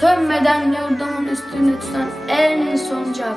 Sönmeden yurdumun üstünü tutan en soncak.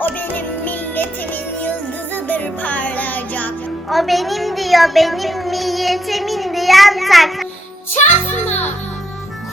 O benim milletimin yıldızıdır parlayacak. O benim diyor benim milletimin diyen tak. Çatma!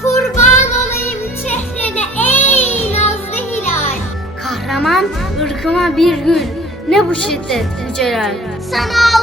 Kurban olayım çehrene ey nazlı hilal. Kahraman ırkıma bir gül. Ne bu şiddet bu celal. Sana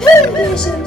hür yaşarım.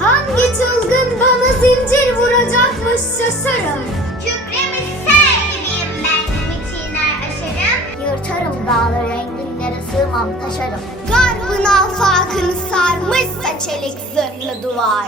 Hangi çılgın bana zincir vuracakmış şaşarım. Kükremi ser gibiyim ben çiğner aşarım. Yırtarım dağları enginlere sığmam taşarım. Garbın afakını sarmışsa çelik zırhlı duvar.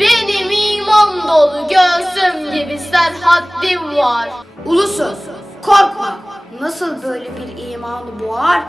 Benim iman dolu göğsüm gibi serhaddim var. Ulusun korkma nasıl böyle bir imanı boğar?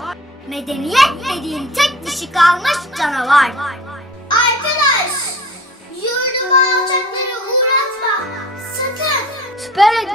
Medeniyet dediğin tek dişi kalmış canavar.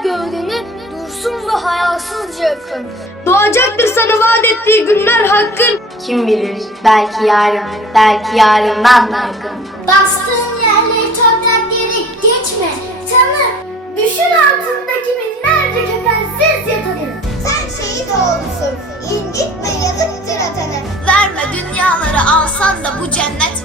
Gövdeni dursun ve hayasızca yakın. Doğacaktır sana vaat ettiği günler hakkın. Kim bilir belki yarın, belki yarından da yakın. Bastığın yerleri toprak yere geçme. Tanı. Düşün altındaki binlerce kefensiz yatanı. Sen şehit oğlusun. İncitme yazıktır atanı. Verme dünyaları alsan da bu cennet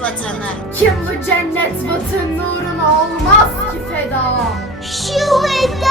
vatanı. Kim bu cennet batın nuruna olmaz ki feda. Şu heda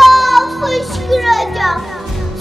fışkıracak.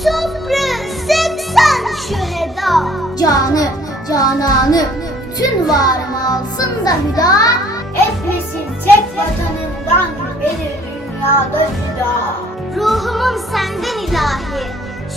Toprağı seksen şu heda. Canı, cananı, bütün varımı alsın da hüda. Etmesin tek vatanından beni dünyada cüda. Ruhumun senden ilahi,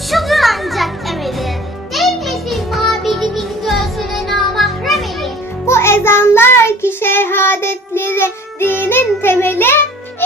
şudur ancak emeli. Değmesin mabedimin göğsüne namahrem eli. Bu ezanlar ki şehadetleri dinin temeli.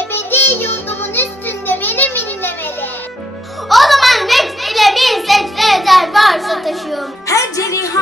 Ebedi yurdumun üstünde benim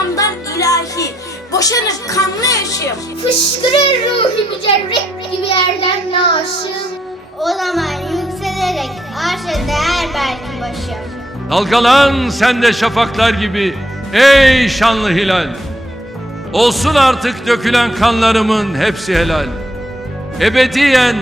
Cerihamdan ilahi, boşanıp kanlı yaşım. Fışkırır ruhi mücerret gibi yerden naşım. O zaman yükselerek arşa değer belki başım. Dalgalan sen de şafaklar gibi ey şanlı hilal. Olsun artık dökülen kanlarımın hepsi helal. Ebediyen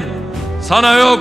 sana yok,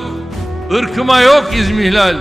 ırkıma yok izmihlal.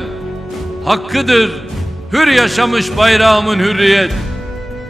Hakkıdır hür yaşamış bayrağımın hürriyet.